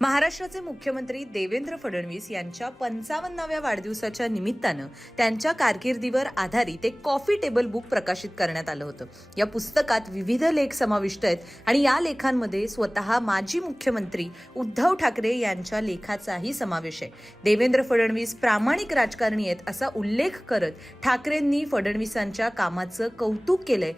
महाराष्ट्राचे मुख्यमंत्री देवेंद्र फडणवीस यांच्या पंचावन्नाव्या वाढदिवसाच्या निमित्तानं त्यांच्या कारकिर्दीवर आधारित एक कॉफी टेबल बुक प्रकाशित करण्यात आलं होतं. या पुस्तकात विविध लेख समाविष्ट आहेत आणि या लेखांमध्ये स्वतः माजी मुख्यमंत्री उद्धव ठाकरे यांच्या लेखाचाही समावेश आहे. देवेंद्र फडणवीस प्रामाणिक राजकारणी आहेत असा उल्लेख करत ठाकरेंनी फडणवीसांच्या कामाचं कौतुक केलंय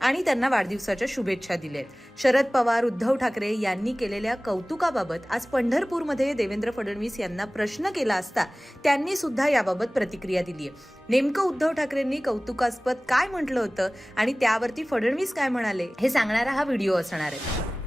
आणि त्यांना वाढदिवसाच्या शुभेच्छा दिल्या आहेत शरद पवार उद्धव ठाकरे यांनी केलेल्या कौतुकाबाबत आज पंढरपूरमध्ये देवेंद्र फडणवीस यांना प्रश्न केला असता त्यांनी सुद्धा याबाबत प्रतिक्रिया दिली आहे नेमकं उद्धव ठाकरेंनी कौतुकास्पद काय म्हटलं होतं आणि त्यावरती फडणवीस काय म्हणाले हे सांगणारा हा व्हिडिओ असणार आहे.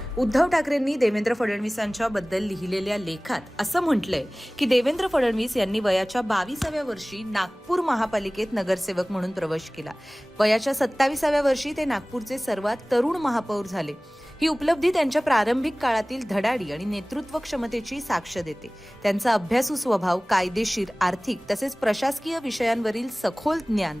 उद्धव ठाकरेंनी देवेंद्र फडणवीसांच्या बद्दल लिहिलेल्या लेखात असं म्हटलंय की देवेंद्र फडणवीस यांनी वयाच्या बावीसाव्या वर्षी नागपूर महापालिकेत नगरसेवक म्हणून प्रवेश केला. वयाच्या सत्तावीसाव्या वर्षी ते नागपूरचे सर्वात तरुण महापौर झाले. ही उपलब्धी त्यांच्या प्रारंभिक काळातील धडाडी आणि नेतृत्व क्षमतेची साक्ष देते. त्यांचा अभ्यासू स्वभाव कायदेशीर आर्थिक तसेच प्रशासकीय विषयांवरील सखोल ज्ञान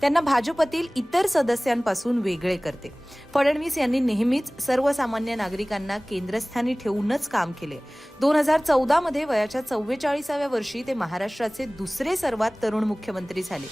त्यांना भाजपतील इतर सदस्यांपासून वेगळे करते. फडणवीस यांनी नेहमीच सर्वसामान्य नागरिक नागरिकांना केंद्रस्थानी ठेवूनच काम केले. दोन हजार चौदा मध्ये वयाच्या चव्वेचाळीसाव्या वर्षी ते महाराष्ट्राचे दुसरे सर्वात तरुण मुख्यमंत्री झाले.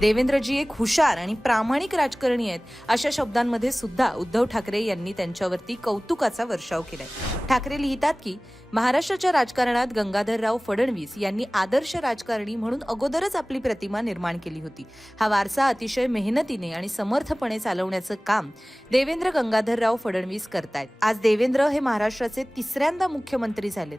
देवेंद्रजी एक हुशार आणि प्रामाणिक राजकारणी आहेत अशा शब्दांमध्ये सुद्धा उद्धव ठाकरे यांनी त्यांच्यावरती कौतुकाचा वर्षाव केलाय. ठाकरे लिहितात की महाराष्ट्राच्या राजकारणात गंगाधरराव फडणवीस यांनी आदर्श राजकारणी म्हणून अगोदरच आपली प्रतिमा निर्माण केली होती. हा वारसा अतिशय मेहनतीने आणि समर्थपणे चालवण्याचं काम देवेंद्र गंगाधरराव फडणवीस करतायत. आज देवेंद्र हे महाराष्ट्राचे तिसऱ्यांदा मुख्यमंत्री झालेत.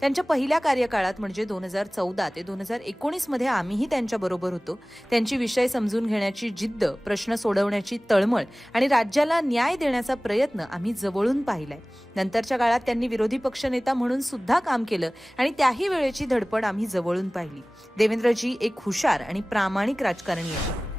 त्यांच्या पहिल्या कार्यकाळात म्हणजे दोन हजार चौदा ते दोन हजार एकोणीसमध्ये आम्हीही त्यांच्याबरोबर होतो. त्यांची विषय समजून घेण्याची जिद्द प्रश्न सोडवण्याची तळमळ आणि राज्याला न्याय देण्याचा प्रयत्न आम्ही जवळून पाहिलाय. नंतरच्या काळात त्यांनी विरोधी पक्षनेता म्हणून सुद्धा काम केलं आणि त्याही वेळेची धडपड आम्ही जवळून पाहिली. देवेंद्रजी एक हुशार आणि प्रामाणिक राजकारणी आहेत.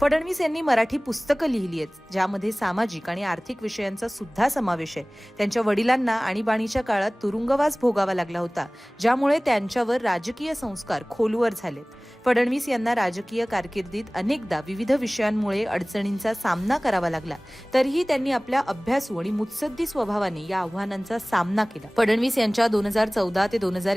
फडणवीस यांनी मराठी पुस्तकं लिहिली आहेत ज्यामध्ये सामाजिक आणि आर्थिक विषयांचा सुद्धा समावेश आहे. त्यांच्या वडिलांना आणीबाणीच्या काळात तुरुंगवास भोगावा लागला होता ज्यामुळे त्यांच्यावर राजकीय संस्कार खोलवर झालेत फडणवीस यांना राजकीय कारकिर्दीत अनेकदा विविध विषयांमुळे अडचणींचा सामना करावा लागला तरीही त्यांनी आपल्या अभ्यासू आणि मुत्सद्दी स्वभावाने या आव्हानांचा सामना केला. फडणवीस यांच्या दोन हजार चौदा ते दोन हजार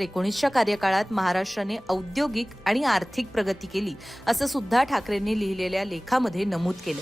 एकोणीसच्या कार्यकाळात महाराष्ट्राने औद्योगिक आणि आर्थिक प्रगती केली असं सुद्धा ठाकरेंनी लिहिलेल्या लेखामध्ये नमूद केलं.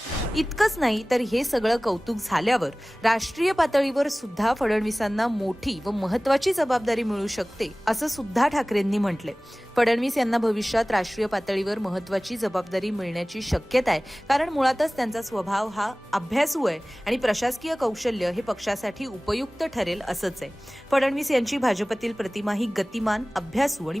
इतकंच नाही तर हे सगळं कौतुक झाल्यावर राष्ट्रीय पातळीवर सुद्धा फडणवीसांना मोठी व महत्वाची जबाबदारी मिळू शकते असं सुद्धा ठाकरेंनी म्हटलंय. फडणवीस यांना भविष्यात राष्ट्रीय पातळीवर महत्वाची जबाबदारी मिळण्याची शक्यता आहे. कारण मुळातच त्यांचा स्वभाव हा अभ्यासू आहे आणि प्रशासकीय कौशल्य हे पक्षासाठी उपयुक्त ठरेल असंच आहे. फडणवीस यांची भाजपतील प्रतिमा ही गतिमान अभ्यासू आणि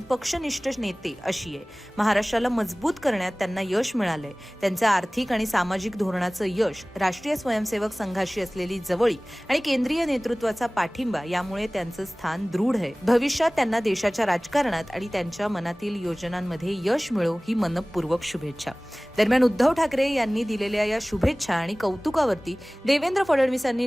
पक्षनिष्ठ नेते अशी आहे. महाराष्ट्राला मजबूत करण्यात त्यांना यश मिळालंय. त्यांचं आर्थिक आणि सामाजिक धोरणाचं यश राष्ट्रीय स्वयंसेवक संघाशी असलेली जवळीक आणि केंद्रीय नेतृत्वाचा पाठिंबा यामुळे त्यांचं स्थान दृढ आहे. भविष्यात त्यांना देशाच्या राजकारणात आणि त्यांच्या मनातील योजनांमध्ये यश मिळो ही मनपूर्वक शुभेच्छा. दरम्यान उद्धव ठाकरे यांनी दिलेल्या या शुभेच्छा आणि कौतुकावरती देवेंद्र फडणवीसांनी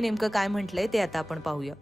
नेमकं काय म्हटलंय ते आता आपण पाहूया.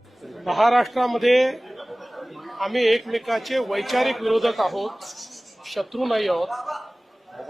महाराष्ट्रामध्ये आम्ही एकमेकाचे वैचारिक विरोधक आहोत शत्रू नाही आहोत.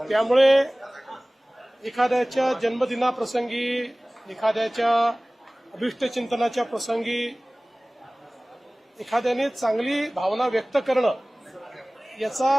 त्यामुळे एखाद्याच्या जन्मदिनाप्रसंगी एखाद्याच्या अभिष्टचिंतनाच्या प्रसंगी एखाद्याने चांगली भावना व्यक्त करणं याचा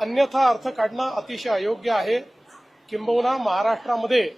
अन्यथा अर्थ काढणं अतिशय अयोग्य आहे. किंबहुना महाराष्ट्रामध्ये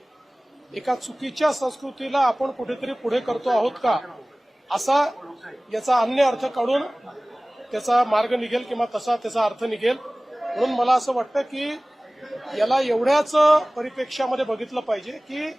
एका चुकीच्या संस्कृतीला आपण कुठेतरी पुढे करतो आहोत का? असा याचा अन्य अर्थ काढून त्याचा मार्ग निघेल किंवा तसा त्याचा अर्थ निघेल. म्हणून मला असं वाटतं की याला एवढ्याच परिप्रेक्ष्यामध्ये बघितलं पाहिजे की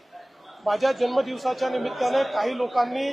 माझ्या जन्मदिवसाच्या निमित्ताने काही लोकांनी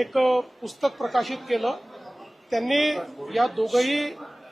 एक पुस्तक प्रकाशित केलं. त्यांनी या दोघही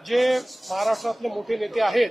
जे महाराष्ट्रातले मोठे नेते आहेत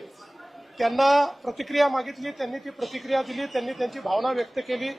त्यांना प्रतिक्रिया मागितली त्यांनी ती प्रतिक्रिया दिली त्यांनी त्यांची भावना व्यक्त केली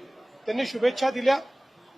त्यांनी शुभेच्छा दिल्या.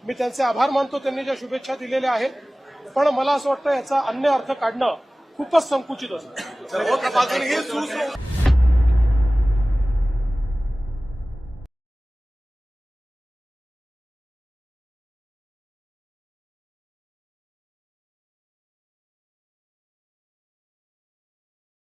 मी त्यांचे आभार मानतो त्यांनी ज्या शुभेच्छा दिलेल्या आहेत. पण मला असं वाटतं याचा अन्य अर्थ काढणं खूपच संकुचित असतं.